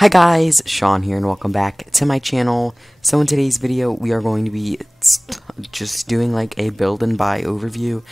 Hi guys, Sean here and welcome back to my channel. So in today's video we are going to be just doing like a build and buy overview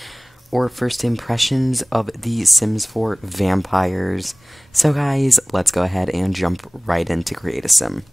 or first impressions of the Sims 4 vampires. So guys, let's go ahead and jump right into Create a Sim.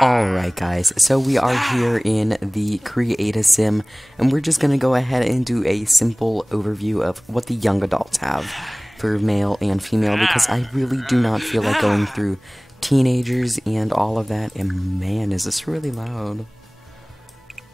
Alright guys, so we are here in the Create a Sim and we're just going to go ahead and do a simple overview of what the young adults have for male and female because I really do not feel like going through teenagers and all of that. And man, is this really loud.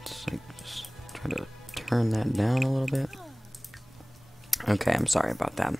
Just, like, just try to turn that down a little bit. Okay, I'm sorry about that.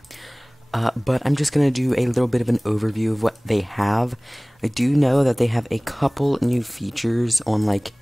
Uh, but I'm just going to do a little bit of an overview of what they have. I do know that they have a couple new features on, like,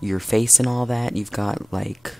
your face and all that. You've got, like,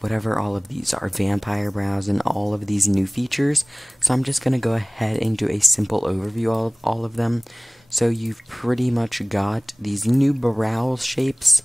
whatever all of these are, vampire brows and all of these new features. So I'm just going to go ahead and do a simple overview of all of them. So you've pretty much got these new brow shapes,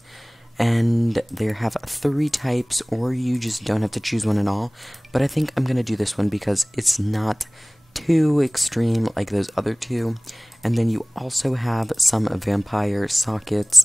and they have three types, or you just don't have to choose one at all. But I think I'm going to do this one because it's not too extreme like those other two. And then you also have some vampire sockets.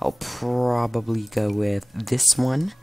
I'll probably go with this one.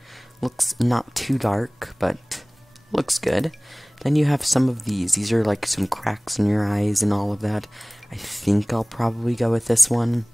Looks not too dark, but looks good. Then you have some of these. These are like some cracks in your eyes and all of that. I think I'll probably go with this one.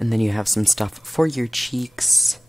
And then you have some stuff for your cheeks.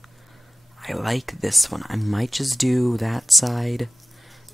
I like this one. I might just do that side.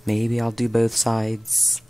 Maybe I'll do both sides.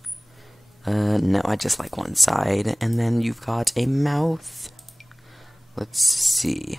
Uh, no, I just like one side. And then you've got a mouth. Let's see.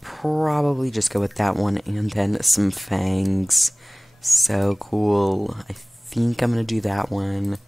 Probably just go with that one and then some fangs. So cool. I think I'm gonna do that one.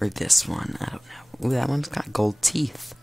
Or this one. I don't know. Ooh, that one's got gold teeth.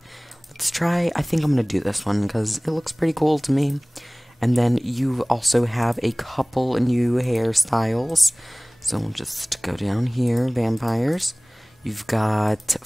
Let's try, I think I'm to do this one because it looks pretty cool to me. And then you also have a couple new hairstyles. So we'll just go down here, vampires. You've got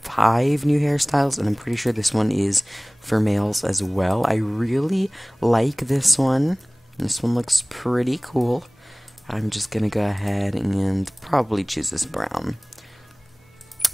five new hairstyles, and I'm pretty sure this one is for males as well. I really like this one. This one looks pretty cool. I'm just to go ahead and probably choose this brown.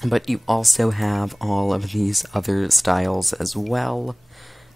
But you also have all of these other styles as well.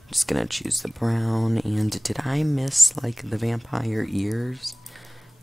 I'm just gonna choose the brown. And did I miss, like, the vampire ears?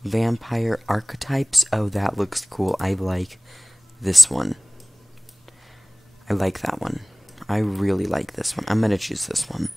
Vampire archetypes? Oh, that looks cool. I like this one. I like that one. I really like this one. I'm gonna choose this one.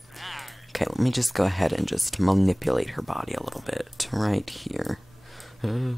Okay, let me just go ahead and just manipulate her body a little bit. Right here. Uh.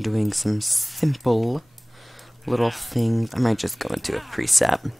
Doing some simple little things. I might just go into a preset.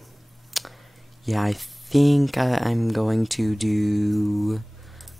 Yeah, I think I, I'm going to do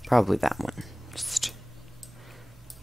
probably that one. Just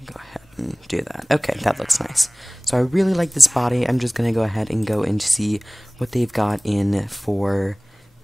go ahead and do that. Okay, that looks nice. So I really like this body. I'm just going to go ahead and go and see what they've got in for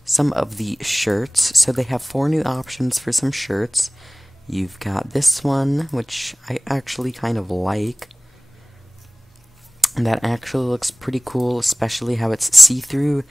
some of the shirts. So they have four new options for some shirts. You've got this one, which I actually kind of like that actually looks pretty cool, especially how it's see-through.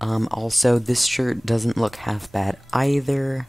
Um, also, this shirt doesn't look half bad either.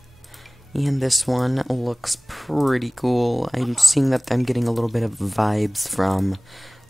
And this one looks pretty cool. I'm seeing that I'm getting a little bit of vibes from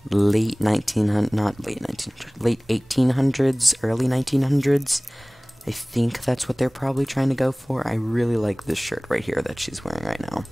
late 1900, not late 1900, late 1800s, early 1900s. I think that's what they're probably trying to go for. I really like this shirt right here that she's wearing right now.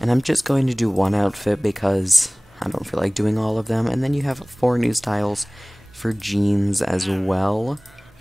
And I'm just going to do one outfit because I don't feel like doing all of them. And then you have four new styles for jeans as well,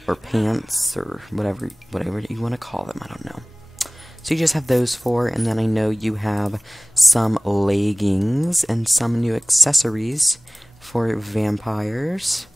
or pants, or whatever, whatever you want to call them. I don't know. So you just have those four, and then I know you have some leggings and some new accessories for vampires.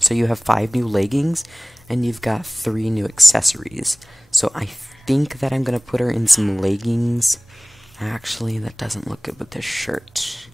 So you have five new leggings, and you've got three new accessories. So I think that I'm going to put her in some leggings Actually, that doesn't look good with this shirt.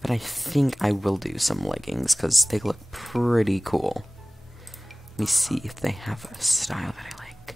But I think I will do some leggings because they look pretty cool. Let me see if they have a style that I like.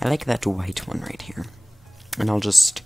I like that white one right here. And I'll just,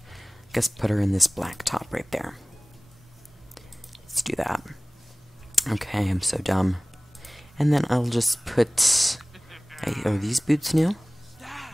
I guess, put her in this black top right there. Let's do that. Okay, I'm so dumb. And then I'll just put... Are these boots new?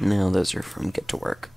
No, those are from Get to Work.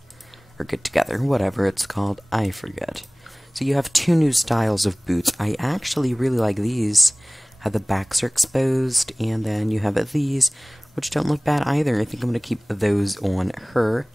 Or get together, whatever it's called, I forget. So you have two new styles of boots. I actually really like these. How the backs are exposed, and then you have these, which don't look bad either. I think I'm going to keep those on her.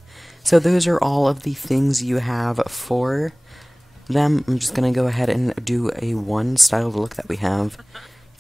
So those are all of the things you have for them. I'm just going to go ahead and do a one style look that we have.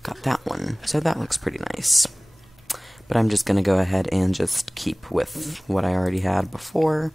Got that one. So that looks pretty nice. But I'm just going to go ahead and just keep with what I already had before.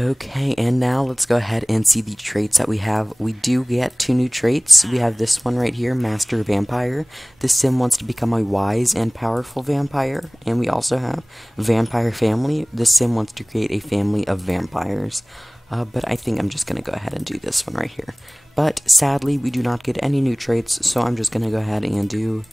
Okay, and now let's go ahead and see the traits that we have. We do get two new traits. We have this one right here, Master Vampire. This sim wants to become a wise and powerful vampire. And we also have Vampire Family. This sim wants to create a family of vampires. Uh, but I think I'm just going to go ahead and do this one right here. But sadly, we do not get any new traits, so I'm just going to go ahead and do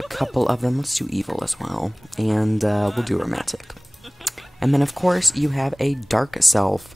a couple of them. Let's do evil as well. And uh, we'll do romantic. And then, of course, you have a dark self.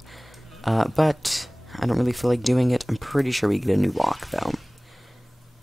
Uh, but I don't really feel like doing it. I'm pretty sure we get a new walk, though.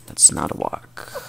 That's not a walk.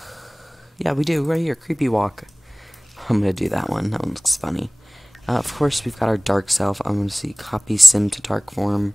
Yeah, we do, right here. Creepy walk. I'm to do that one. That one looks funny. Uh, of course, we've got our dark self. I'm to see copy sim to dark form.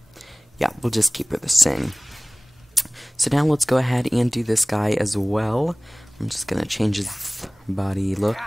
Yeah, we'll just keep her the same. So now let's go ahead and do this guy as well. I'm just going to change his body look.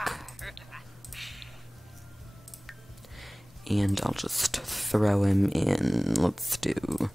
And I'll just throw him in. Let's do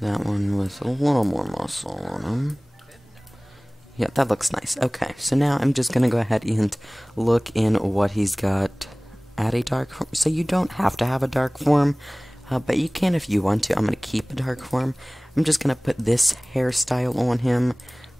that one with a little more muscle on him. Yeah, that looks nice. Okay, so now I'm just gonna go ahead and look in what he's got at a dark form. So you don't have to have a dark form, uh, but you can if you want to. I'm gonna keep a dark form. I'm just gonna put this hairstyle on him,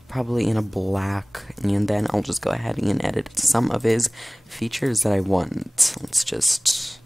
probably in a black, and then I'll just go ahead and edit some of his features that I want. Let's just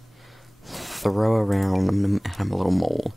throw around. I'm, gonna, I'm a little mole.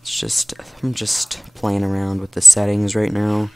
It's just, I'm just playing around with the settings right now.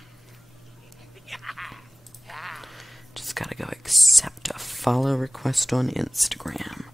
Just gotta go accept a follow request on Instagram.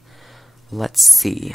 Let's see.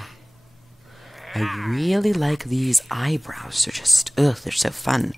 I really like these eyebrows. They're just, ugh, they're so fun.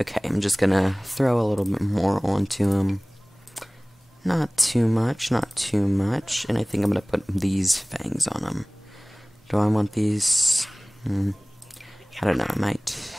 Okay, I'm just gonna throw a little bit more onto them. Not too much, not too much. And I think I'm gonna put these fangs on them. Do I want these? Hmm. I don't know, I might.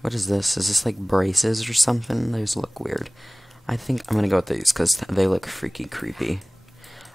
What is this? Is this like braces or something? Those look weird. I think I'm gonna go with these because they look freaky creepy.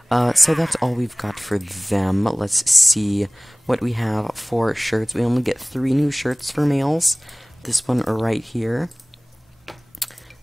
Uh, so that's all we've got for them. Let's see what we have for shirts. We only get three new shirts for males. This one right here.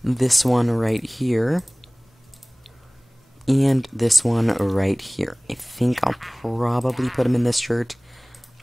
This one right here and this one right here. I think I'll probably put them in this shirt,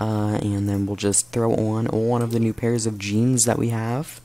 uh, and then we'll just throw on one of the new pairs of jeans that we have.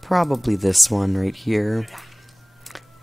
Probably this one right here.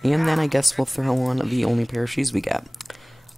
And then I guess we'll throw on the only pair of shoes we get.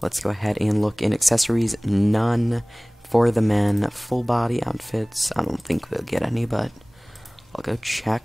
Let's go ahead and look in accessories. None for the men. Full body outfits. I don't think we'll get any, but I'll go check.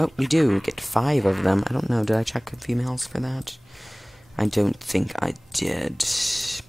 Oh, we do get five of them. I don't know. Did I check females for that? I don't think I did.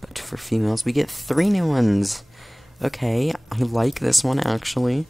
But for females, we get three new ones. Okay, I like this one actually.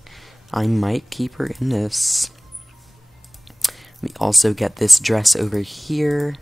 I might keep her in this. We also get this dress over here.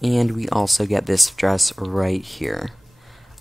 And we also get this dress right here.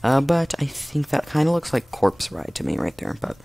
Uh, but I think that kind of looks like Corpse Bride to me right there, but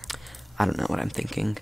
I don't know what I'm thinking.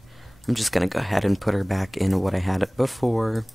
I'm just going to go ahead and put her back in what I had it before.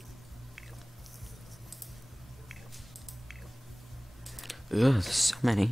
Ugh, there's so many.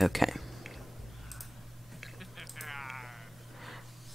Okay.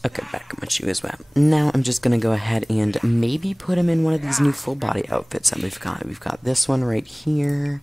Okay, back on my shoe as well. Now I'm just gonna go ahead and maybe put him in one of these new full body outfits that we've got. We've got this one right here.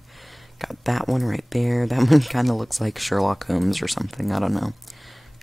Got that one right there. That one kind of looks like Sherlock Holmes or something. I don't know.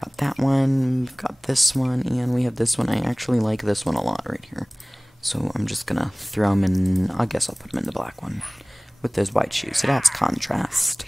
Got that one, we've got this one, and we have this one. I actually like this one a lot right here. So I'm just gonna throw them in, I guess I'll put them in the black one with those white shoes. It adds contrast.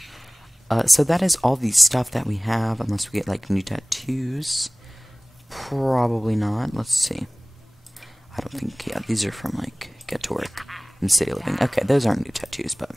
Uh, so that is all the stuff that we have, unless we get like new tattoos. Probably not. Let's see. I don't think, yeah, these are from like Get to Work and City Living. Okay, those aren't new tattoos, but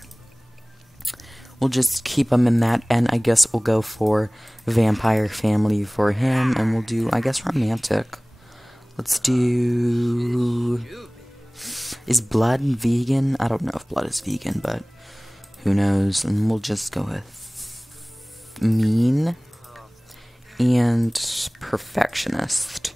we'll just keep them in that, and I guess we'll go for Vampire Family for him, and we'll do, I guess, Romantic. Let's do... Is blood vegan? I don't know if blood is vegan, but Who knows? And we'll just go with mean and perfectionist.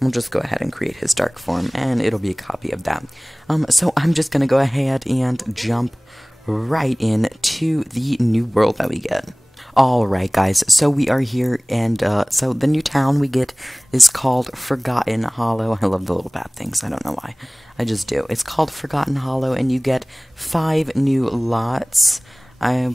We'll just go ahead and create his dark form, and it'll be a copy of that. Um, so I'm just gonna go ahead and jump right in to the new world that we get. Alright guys, so we are here, and uh, so the new town we get is called Forgotten Hollow. I love the little bad things, I don't know why. I just do. It's called Forgotten Hollow, and you get five new lots. I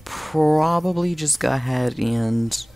probably just go ahead and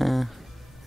uh,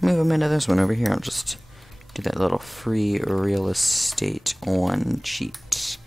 move them into this one over here. I'll just do that little free real estate on cheat.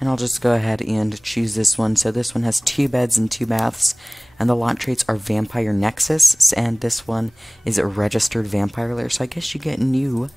And I'll just go ahead and choose this one. So this one has two beds and two baths. And the lot traits are Vampire Nexus. And this one is a registered vampire lair. So I guess you get new,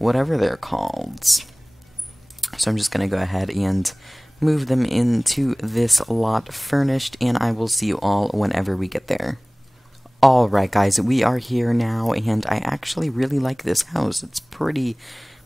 whatever they're called. So I'm just going to go ahead and move them into this lot furnished. And I will see you all whenever we get there. Alright guys, we are here now, and I actually really like this house. It's pretty,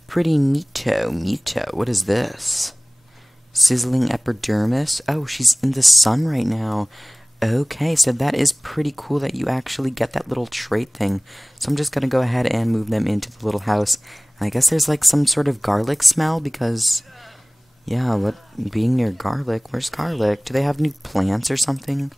pretty neato, neato. What is this? Sizzling epidermis? Oh, she's in the sun right now. Okay, so that is pretty cool that you actually get that little trait thing. So I'm just going to go ahead and move them into the little house. And I guess there's like some sort of garlic smell because, yeah, what being near garlic, where's garlic? Do they have new plants or something?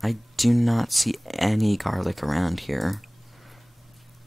I do not see any garlic around here.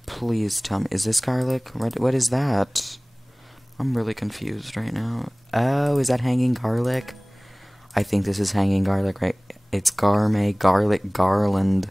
Please tell me, is this garlic? What, what is that? I'm really confused right now. Oh, is that hanging garlic? I think this is hanging garlic, right? It's gourmet garlic garland.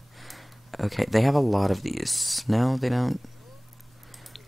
Okay, they have a lot of these. No, they don't.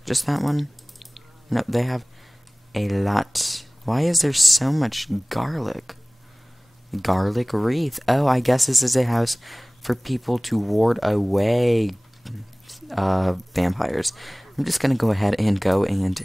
Just that one? No, they have a lot. Why is there so much garlic? Garlic wreath. Oh, I guess this is a house for people to ward away uh, vampires. I'm just to go ahead and go and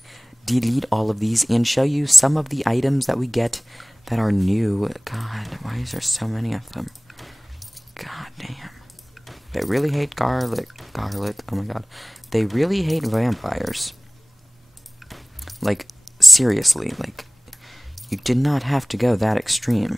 delete all of these and show you some of the items that we get that are new. God, why is there so many of them? God damn. They really hate garlic. Garlic. Oh my god. They really hate vampires. Like, seriously. Like, you did not have to go that extreme.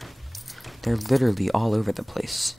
They're literally all over the place.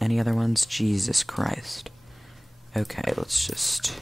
Any other ones? Jesus Christ. Okay, let's just...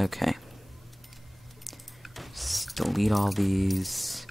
Okay. Just delete all these.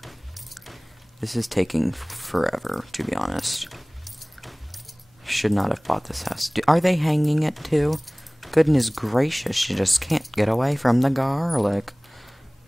This is taking forever, to be honest. Should not have bought this house. Do, are they hanging it too? Goodness gracious, you just can't get away from the garlic.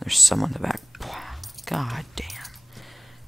There's some on the back. God damn.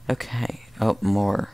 Okay. Oh, more.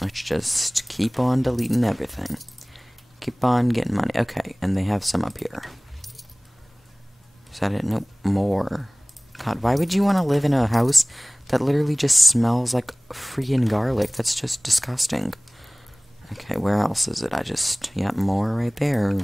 Let's just keep on deleting everything. Keep on getting money. Okay, and they have some up here. Is that it? Nope. More. God, why would you want to live in a house that literally just smells like freaking garlic? That's just disgusting. Okay, where else is it? I just... Yeah, more right there.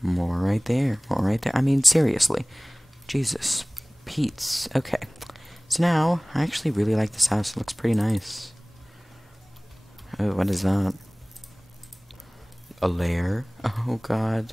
More right there. More right there. I mean, seriously. Jesus. Pete's. Okay. So now, I actually really like this house. It looks pretty nice. Oh, what is that? A lair? Oh, God.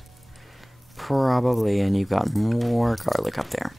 Probably, and you've got more garlic up there.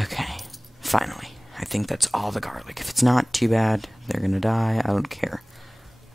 Okay. Finally. I think that's all the garlic. If it's not, too bad. They're gonna die. I don't care.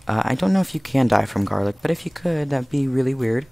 Uh, I don't know if you can die from garlic, but if you could, that'd be really weird.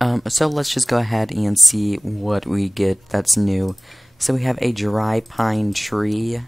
Um, so let's just go ahead and see what we get that's new. So we have a dry pine tree,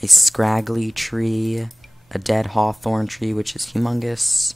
a scraggly tree, a dead hawthorn tree, which is humongous,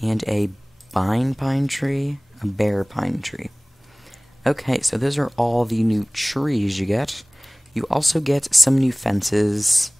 and a vine pine tree, a bare pine tree. Okay, so those are all the new trees you get. You also get some new fences.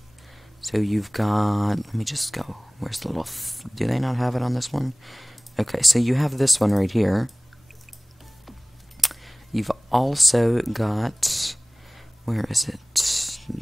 So you've got, let me just go, where's the little, do they not have it on this one? Okay, so you have this one right here. You've also got, where is it?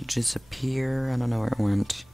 Disappear, I don't know where it went.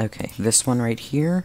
Okay, this one right here.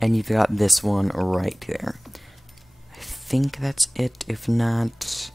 And you've got this one right there. I think that's it, if not,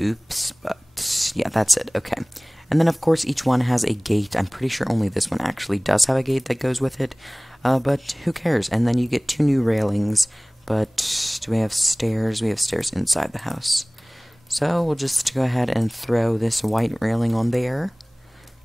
oops, but yeah, that's it, okay. And then, of course, each one has a gate. I'm pretty sure only this one actually does have a gate that goes with it. Uh, but who cares? And then you get two new railings but do we have stairs? We have stairs inside the house. So we'll just go ahead and throw this white railing on there.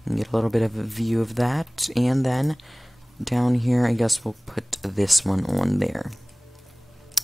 Get a little bit of a view of that. And then down here, I guess we'll put this one on there.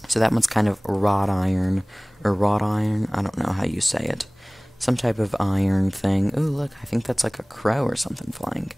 So that one's kind of wrought iron, or wrought iron, I don't know how you say it. Some type of iron thing. Oh, look, I think that's like a crow or something flying.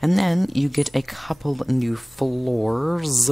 And then you get a couple new floors.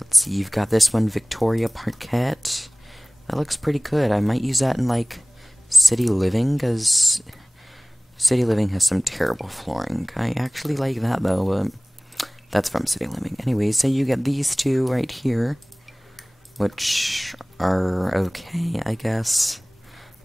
Let's see, you've got this one, Victoria Parquet. That looks pretty good. I might use that in, like, City Living, because City Living has some terrible flooring. I actually like that, though, but that's from City Living. Anyway, so you get these two right here, which are okay, I guess.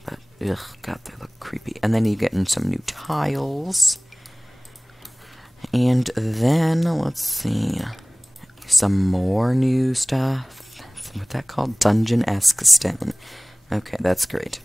But, ugh, God, they look creepy. And then you get in some new tiles. And then, let's see, some more new stuff. What's that called? Dungeon-esque stone. Okay, that's great.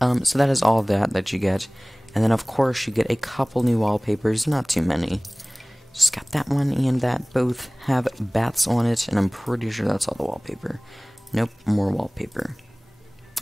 Um, so that is all that that you get. And then, of course, you get a couple new wallpapers, not too many. Just got that one and that. Both have bats on it, and I'm pretty sure that's all the wallpaper. Nope, more wallpaper.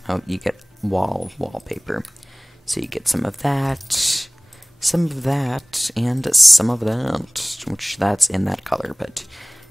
Oh, you get wall wallpaper. So you get some of that, some of that, and some of that, which that's in that color, but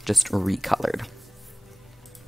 just recolored.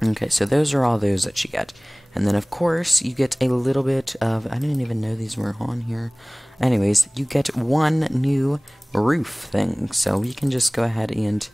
Okay, so those are all those that you get. And then, of course, you get a little bit of... I didn't even know these were on here. Anyways, you get one new roof thing. So we can just go ahead and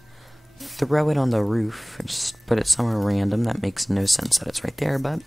throw it on the roof. Just put it somewhere random. That makes no sense that it's right there, but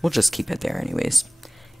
we'll just keep it there anyways.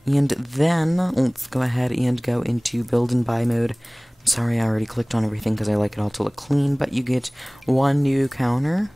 And then, let's go ahead and go into build and buy mode. sorry, I already clicked on everything because I like it all to look clean, but you get one new counter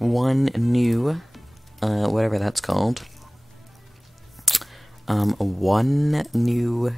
one new, uh, whatever that's called, um, one new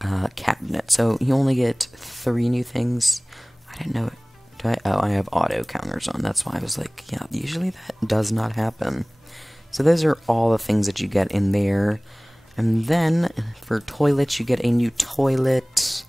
uh, cabinet. So you only get three new things. I didn't know. Do I? Oh, I have auto counters on. That's why I was like, yeah. Usually that does not happen. So those are all the things that you get in there. And then for toilets, you get a new toilet.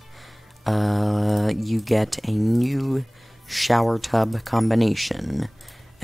Uh, you get a new shower tub combination,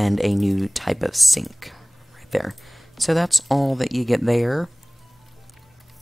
and a new type of sink right there. So that's all that you get there.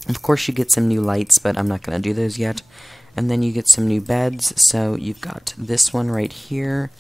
Of course, you get some new lights, but I'm not going to do those yet. And then you get some new beds. So you've got this one right here.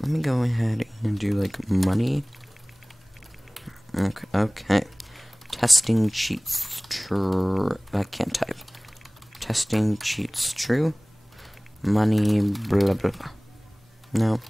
Let me go ahead and do like money. Okay. okay. Testing cheats true. I can't type. Testing cheats true. Money blah blah blah. No.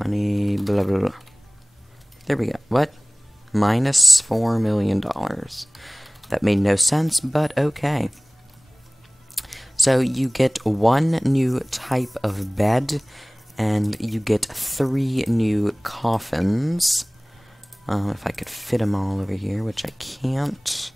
Money, blah, blah, blah. There we go. What? $4 million. That made no sense, but okay. So you get one new type of bed, and you get three new coffins. Uh, if I could fit them all over here, which I can't.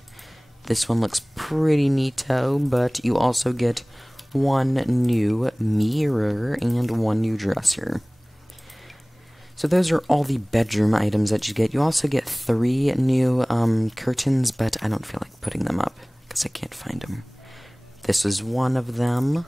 This one looks pretty neato, but you also get one new mirror and one new dresser. So those are all the bedroom items that you get. You also get three new um, curtains, but I don't feel like putting them up because I can't find them. This is one of them.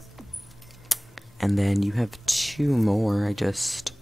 And then you have two more. I just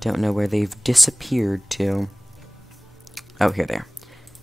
don't know where they've disappeared to. Oh, here they are.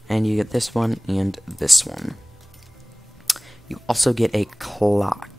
And you get this one and this one. You also get a clock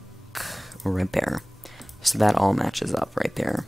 right there. So that all matches up right there.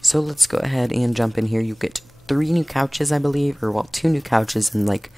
So let's go ahead and jump in here. You get three new couches, I believe, or well, two new couches and like,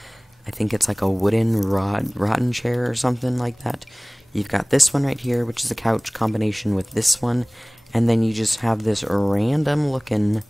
I think it's like a wooden rod, rotten chair or something like that. You've got this one right here, which is a couch combination with this one, and then you just have this random looking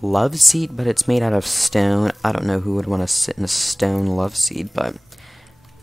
love seat, but it's made out of stone. I don't know who would want to sit in a stone love seat, but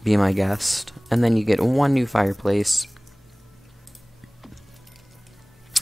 be my guest. And then you get one new fireplace,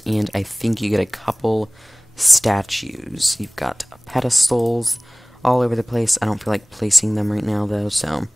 and I think you get a couple statues. You've got pedestals all over the place. I don't feel like placing them right now, though, so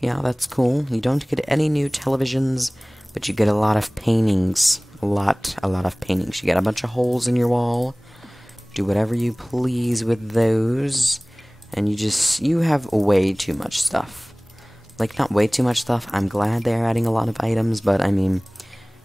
yeah, that's cool. You don't get any new televisions, but you get a lot of paintings. A lot, a lot of paintings. You get a bunch of holes in your wall. Do whatever you please with those. And you just, you have way too much stuff. Like, not way too much stuff. I'm glad they're adding a lot of items, but I mean,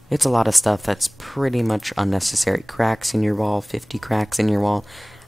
it's a lot of stuff that's pretty much unnecessary. Cracks in your wall, 50 cracks in your wall.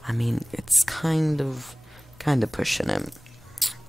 I mean, it's kind of, kind of pushing it.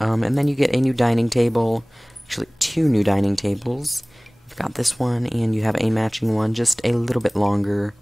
Um, and then you get a new dining table, actually two new dining tables. You've got this one, and you have a matching one, just a little bit longer.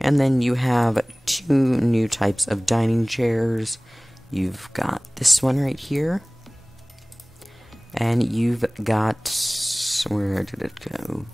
And then you have two new types of dining chairs. You've got this one right here. And you've got... Where did it go?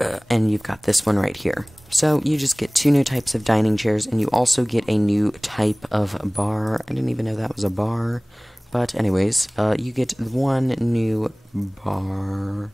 Uh, and you've got this one right here. So you just get two new types of dining chairs, and you also get a new type of bar. I didn't even know that was a bar. But anyways, uh, you get one new bar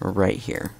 right here.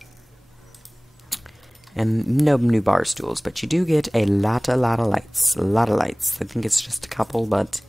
And no new bar stools, but you do get a lot, a lot of lights. A lot of lights. I think it's just a couple, but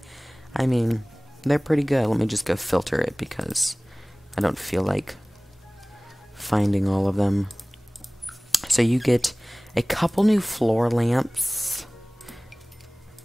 I mean, they're pretty good. Let me just go filter it because I don't feel like finding all of them. So you get a couple new floor lamps,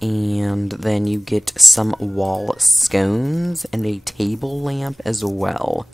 and then you get some wall scones and a table lamp as well.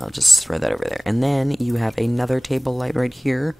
I'll just throw that over there. And then you have another table light right here.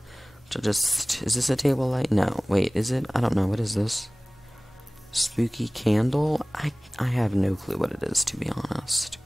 I'll just... Is this a table light? No. Wait, is it? I don't know. What is this? Spooky candle? I, I have no clue what it is, to be honest.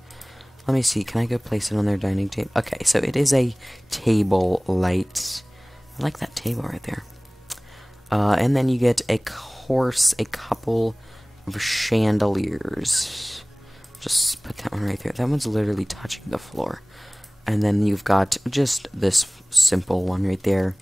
Let me see. Can I go place it on their dining table? Okay, so it is a table light. I like that table right there. Uh, and then you get a course, a couple of chandeliers. Just put that one right there. That one's literally touching the floor. And then you've got just this simple one right there.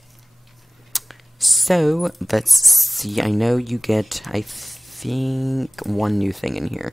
So, let's see. I know you get, I think, one new thing in here.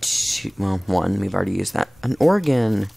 Two, well, one. We've already used that. An organ.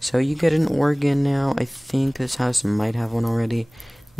So you get an organ now. I think this house might have one already.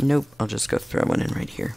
Nope, I'll just go throw one in right here.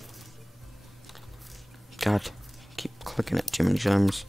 God, keep clicking it too many times.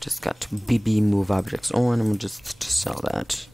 Just got to BB move objects on, and we'll just sell that.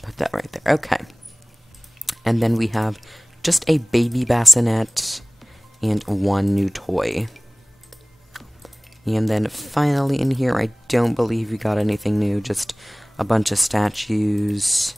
Put that right there. Okay. And then we have just a baby bassinet and one new toy. And then finally in here, I don't believe we got anything new, just a bunch of statues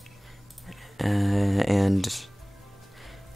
uh, and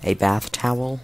a bath towel.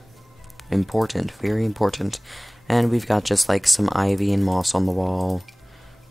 Important, very important. And we've got just like some ivy and moss on the wall.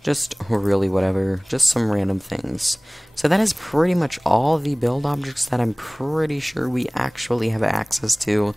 Just really whatever, just some random things. So that is pretty much all the build objects that I'm pretty sure we actually have access to.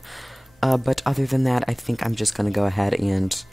Uh, but other than that, I think I'm just going to go ahead and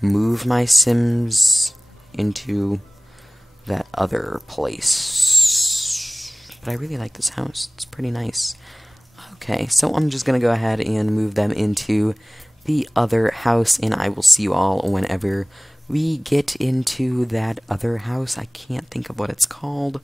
move my Sims into that other place. But I really like this house. It's pretty nice. Okay, so I'm just going to go ahead and move them into the other house, and I will see you all whenever we get into that other house. I can't think of what it's called,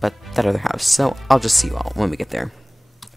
but that other house. So I'll just see you all when we get there.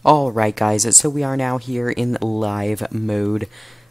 Alright guys, so we are now here in live mode.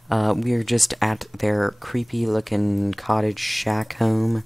Uh, we're just at their creepy looking cottage shack home.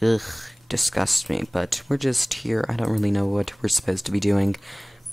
Ugh, disgusts me, but we're just here. I don't really know what we're supposed to be doing,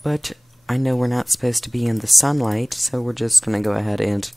but I know we're not supposed to be in the sunlight, so we're just gonna go ahead and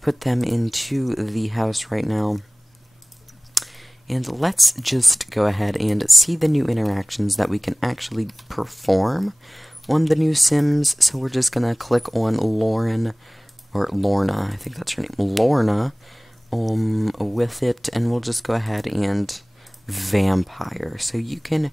put them into the house right now. And let's just go ahead and see the new interactions that we can actually perform on the new Sims. So we're just gonna click on Lauren, or Lorna, I think that's her name, Lorna, um, with it, and we'll just go ahead and vampire. So you can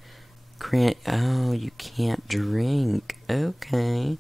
Grant, oh, you can't drink. Okay.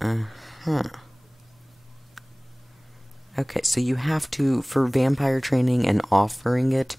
Uh-huh. Okay, so you have to, for vampire training and offering it,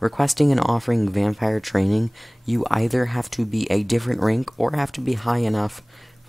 requesting and offering vampire training, you either have to be a different rank or have to be high enough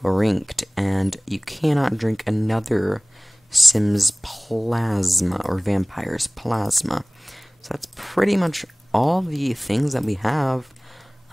ranked, and you cannot drink another Sims plasma, or vampire's plasma. So that's pretty much all the things that we have.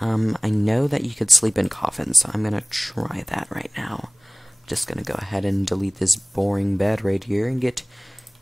Um, I know that you could sleep in coffins, so I'm gonna try that right now. I'm just gonna go ahead and delete this boring bed right here and get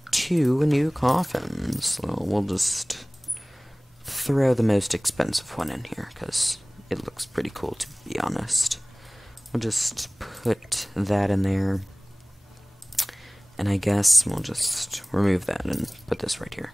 two new coffins. So we'll just throw the most expensive one in here, because it looks pretty cool, to be honest. We'll just put that in there. And I guess we'll just remove that and put this right here.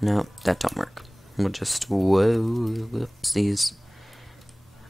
No, that don't work. We'll just, whoa, whoopsies.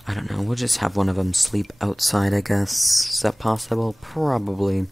I don't know, we'll just have one of them sleep outside, I guess. Is that possible? Probably.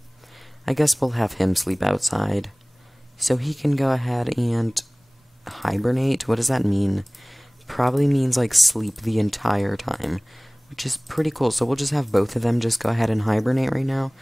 I guess we'll have him sleep outside. So he can go ahead and hibernate. What does that mean? Probably means like sleep the entire time, which is pretty cool. So we'll just have both of them just go ahead and hibernate right now.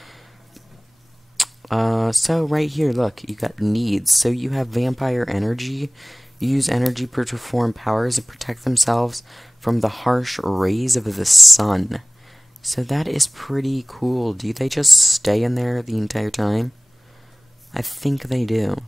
Uh, so right here, look, you got needs. So you have vampire energy. Use energy to perform powers and protect themselves from the harsh rays of the sun. So that is pretty cool. Do they just stay in there the entire time? I think they do.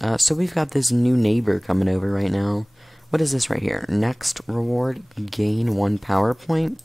Uh, so we've got this new neighbor coming over right now. What is this right here? Next reward, gain one power point.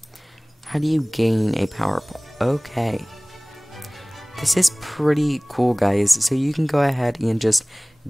How do you gain a power point? Okay. This is pretty cool, guys. So you can go ahead and just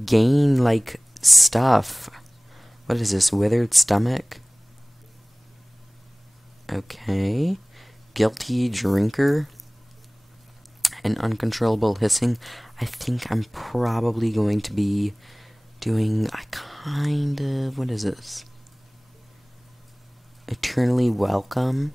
gain, like, stuff. What is this? Withered stomach? Okay. Guilty drinker. And uncontrollable hissing. I think I'm probably going to be doing a kind of. What is this? Eternally welcome.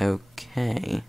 Okay.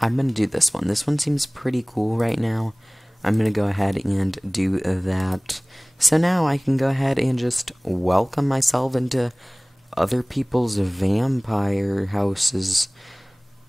I'm gonna do this one. This one seems pretty cool right now. I'm gonna go ahead and do that. So now I can go ahead and just welcome myself into other people's vampire houses.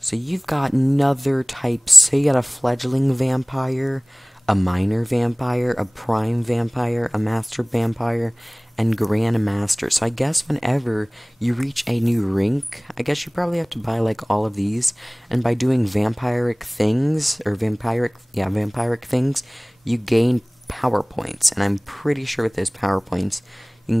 So you've got another type. So you got a fledgling vampire, a minor vampire, a prime vampire, a master vampire, and grandmaster. So I guess whenever you reach a new rink, I guess you probably have to buy like all of these. And by doing vampiric things or vampiric, yeah, vampiric things, you gain power points. And I'm pretty sure with those power points, you can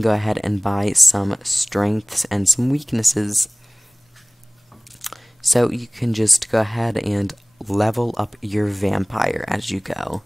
go ahead and buy some strengths and some weaknesses. So you can just go ahead and level up your vampire as you go.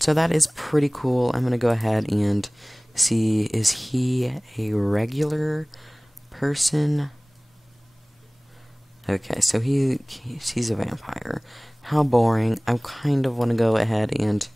So that is pretty cool. I'm going to go ahead and see, is he a regular person? Okay, so he he's a vampire. How boring. I kind of want to go ahead and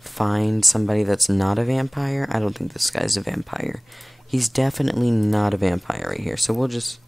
find somebody that's not a vampire. I don't think this guy's a vampire. He's definitely not a vampire right here. So we'll just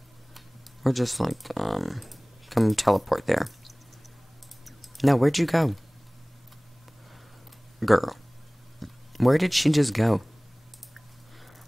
we're just like um come teleport there. Now, where'd you go? Girl. Where did she just go?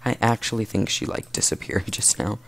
I actually think she, like, disappeared just now.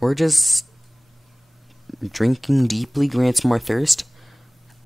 We're just... Drinking deeply grants more thirst?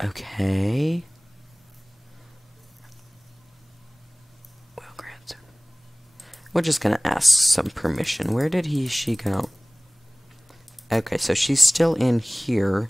Okay. Well. We're just gonna ask some permission. Where did he, she go? Okay, so she's still in here.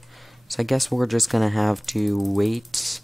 So I guess we're just gonna have to wait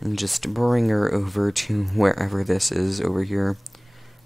and just bring her over to wherever this is over here.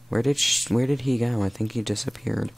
Where did where did he go? I think he disappeared.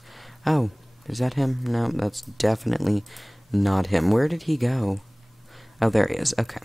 Oh, is that him? No, that's definitely not him. Where did he go? Oh, there he is. Okay.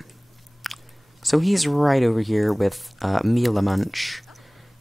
So he's right over here with uh, Mila Munch.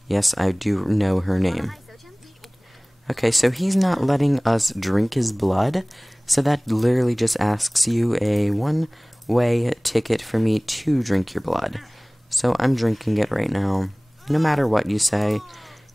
Yes, I do know her name. Okay, so he's not letting us drink his blood, so that literally just asks you a one-way ticket for me to drink your blood. So I'm drinking it right now. No matter what you say,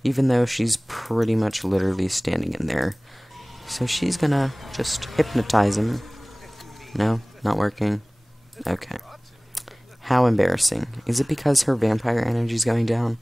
even though she's pretty much literally standing in there. So she's gonna just hypnotize him. No, not working. Okay. How embarrassing. Is it because her vampire energy's going down?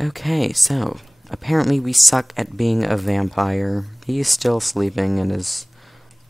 Okay, so apparently we suck at being a vampire. He's still sleeping in his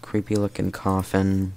creepy looking coffin.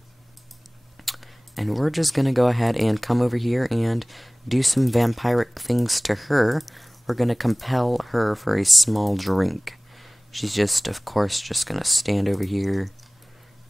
And we're just gonna go ahead and come over here and do some vampiric things to her. We're gonna compel her for a small drink. She's just, of course, just gonna stand over here.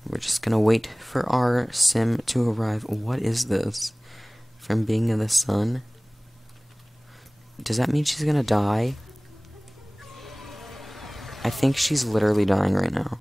We're just gonna wait for our sim to arrive. What is this? From being in the sun? Does that mean she's gonna die? I think she's literally dying right now.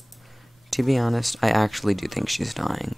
To be honest, I actually do think she's dying.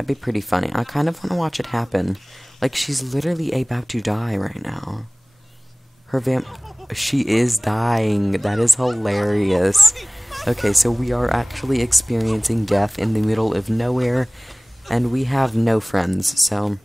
That'd be pretty funny. I kind of want to watch it happen. Like, she's literally about to die right now. Her vamp... She is dying. That is hilarious. Okay, so we are actually experiencing death in the middle of nowhere, and we have no friends, so...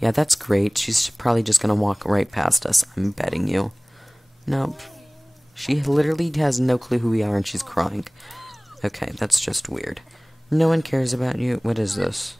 Yeah, that's great. She's probably just gonna walk right past us, I'm betting you. Nope. She literally has no clue who we are, and she's crying. Okay, that's just weird. No one cares about you. What is this?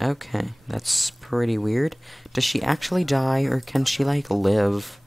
Okay, that's pretty weird. Does she actually die, or can she, like, live?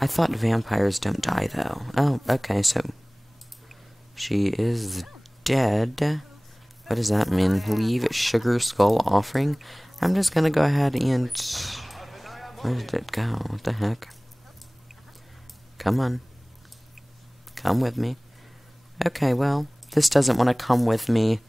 I thought vampires don't die, though. Oh, okay, so... She is dead. What does that mean? Leave Sugar Skull offering? I'm just gonna go ahead and... Where did it go? What the heck? Come on. Come with me. Okay, well, this doesn't want to come with me,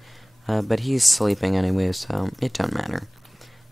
uh, but he's sleeping anyway, so it don't matter.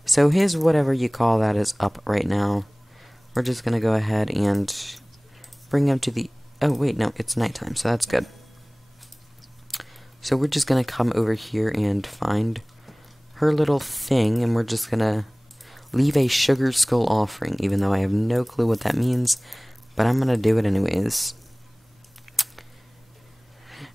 So his whatever you call that is up right now. We're just gonna go ahead and bring him to the... Oh, wait, no, it's nighttime, so that's good. So we're just gonna come over here and find her little thing, and we're just gonna leave a sugar skull offering, even though I have no clue what that means, but I'm gonna do it anyways.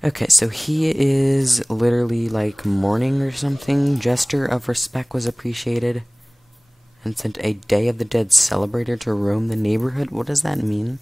Okay, so he is literally like mourning or something. Gesture of respect was appreciated. And sent a Day of the Dead celebrator to roam the neighborhood. What does that mean?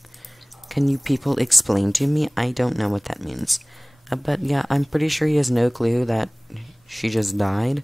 Can you people explain to me? I don't know what that means. Uh, but yeah, I'm pretty sure he has no clue that she just died.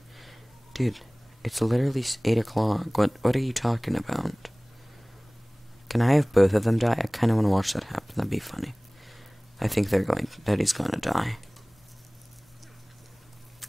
Dude, it's literally 8 o'clock. What, what are you talking about? Can I have both of them die? I kind of want to watch that happen. That'd be funny. I think they're going that he's going to die.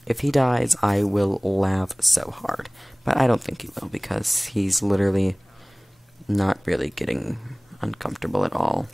If he dies, I will laugh so hard. But I don't think he will because he's literally not really getting uncomfortable at all.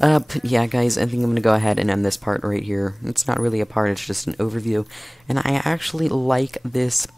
Uh, but yeah, guys, I think I'm going to go ahead and end this part right here. It's not really a part, it's just an overview. And I actually like this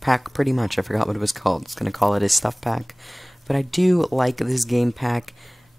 pack pretty much. I forgot what it was called. It's going to call it a stuff pack. But I do like this game pack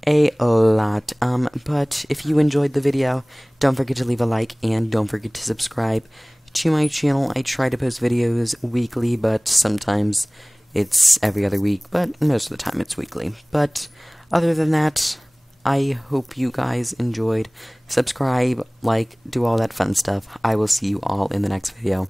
a lot. Um, but if you enjoyed the video, don't forget to leave a like and don't forget to subscribe to my channel. I try to post videos weekly, but sometimes it's every other week, but most of the time it's weekly. But other than that, I hope you guys enjoyed. Subscribe, like, do all that fun stuff. I will see you all in the next video.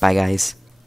Bye, guys.